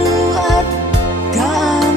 Karuat Kaan